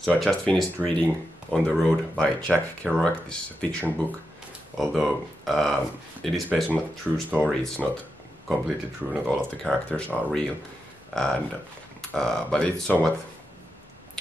So I just finished reading On the Road by Jack Kerouac. This is a fiction book, although um, it is based on a true story. It's not completely true. Not all of the characters are real, and uh, but it's somewhat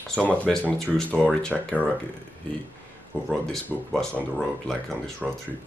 somewhat based on a true story. Jack Kerouac, he who wrote this book, was on the road, like on this road trip,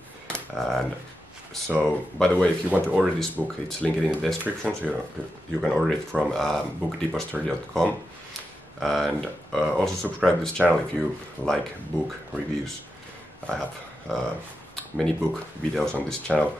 and so, by the way, if you want to order this book, it's linked in the description, so you, you can order it from um, bookdepository.com. And uh, also subscribe this channel if you like book reviews. I have uh, many book videos on this channel.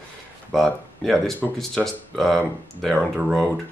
But yeah, this book is just um, they're on the road.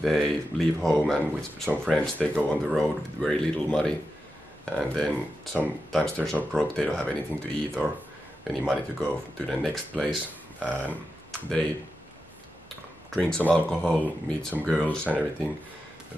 They leave home and with some friends they go on the road with very little money. And then sometimes they're so broke they don't have anything to eat or any money to go to the next place. And they drink some alcohol, meet some girls and everything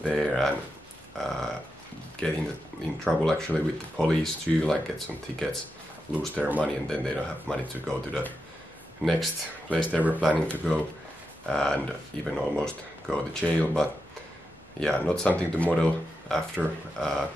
there, and uh, get in, in trouble actually with the police too, like get some tickets, lose their money, and then they don't have money to go to the next place they were planning to go, and even almost go to jail. But yeah, not something to model after. Uh,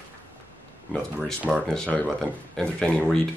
not very smart necessarily, but an entertaining read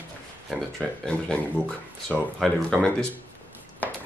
and the entertaining book. So highly recommend this.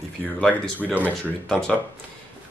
If you like this video, make sure you hit thumbs up.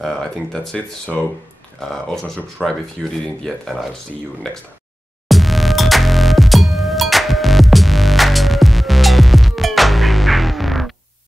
Uh, I think that's it. So Uh, also subscribe if you didn't yet, and I'll see you next time.